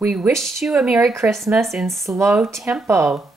We wish you a Merry Christmas in slow tempo.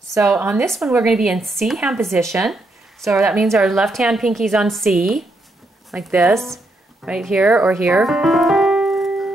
So on this one, we're going to be in C hand position. So that means our left hand pinky's on C, like this, right here or here.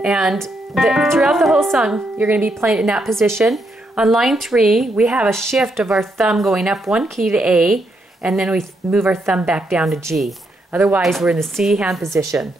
And the, throughout the whole song, you're going to be playing in that position. On line three, we have a shift of our thumb going up one key to A, and then we move our thumb back down to G. Otherwise, we're in the C hand position.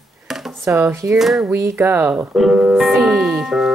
So here we go. C,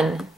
dash,